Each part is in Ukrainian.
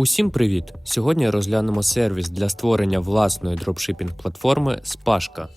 Усім привіт! Сьогодні розглянемо сервіс для створення власної дропшипінг платформи Спашка.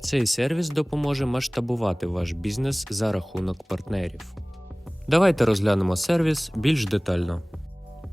Цей сервіс допоможе масштабувати ваш бізнес за рахунок партнерів. Давайте розглянемо сервіс більш детально.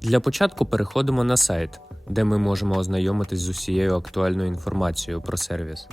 Для початку переходимо на сайт, де ми можемо ознайомитись з усією актуальною інформацією про сервіс.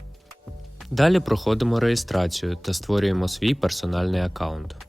Далі проходимо реєстрацію та створюємо свій персональний аккаунт.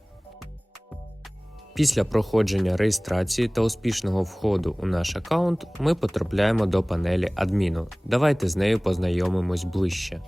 Після проходження реєстрації та успішного входу у наш аккаунт ми потрапляємо до панелі адміну. Давайте з нею познайомимось ближче.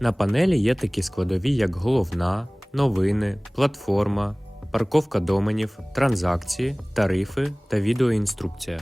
На панелі є такі складові, як головна, новини, платформа, парковка доменів, транзакції, тарифи та відеоінструкція.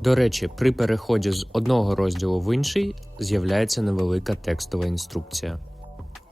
До речі, при переході з одного розділу в інший з'являється невелика текстова інструкція.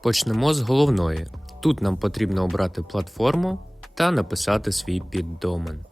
Почнемо з головної. Тут нам потрібно обрати платформу та написати свій піддомен.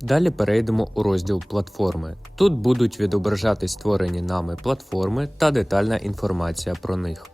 Далі перейдемо у розділ платформи. Тут будуть відображатись створені нами платформи та детальна інформація про них.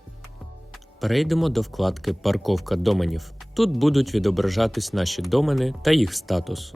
Перейдемо до вкладки Парковка доменів. Тут будуть відображатись наші домени та їх статус.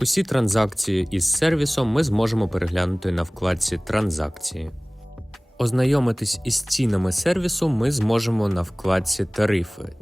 Усі транзакції із сервісом ми зможемо переглянути на вкладці Транзакції. Ознайомитись із цінами сервісу ми зможемо на вкладці Тарифи.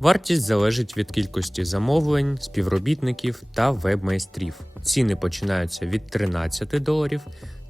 Вартість залежить від кількості замовлень, співробітників та веб-майстрів. Ціни починаються від 13 доларів,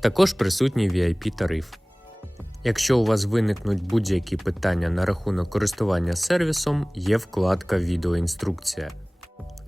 також присутній VIP тариф. Якщо у вас виникнуть будь-які питання на рахунок користування сервісом, є вкладка Відеоінструкція.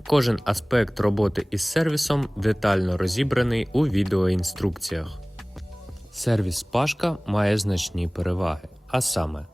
Кожен аспект роботи із сервісом детально розібраний у відеоінструкціях. Сервіс Пашка має значні переваги, а саме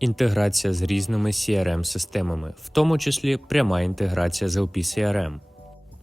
інтеграція з різними CRM-системами, в тому числі пряма інтеграція з LP CRM.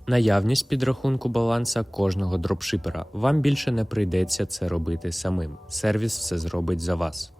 Наявність підрахунку баланса кожного дропшипера. Вам більше не прийдеться це робити самим. Сервіс все зробить за вас.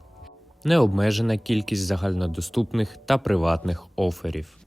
Необмежена кількість загальнодоступних та приватних оферів.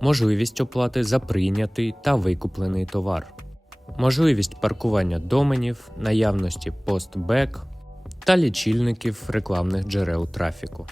Можливість оплати за прийнятий та викуплений товар. Можливість паркування доменів, наявності постбек та лічильників рекламних джерел трафіку.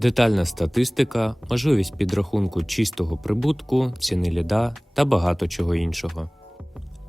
Детальна статистика, можливість підрахунку чистого прибутку, ціни ліда та багато чого іншого.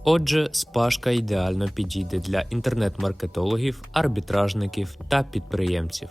Отже, спашка ідеально підійде для інтернет-маркетологів, арбітражників та підприємців.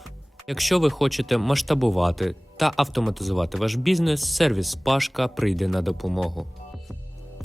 Якщо ви хочете масштабувати та автоматизувати ваш бізнес, сервіс Спашка прийде на допомогу.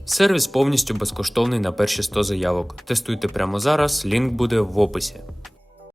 Сервіс повністю безкоштовний на перші 100 заявок. Тестуйте прямо зараз, лінк буде в описі.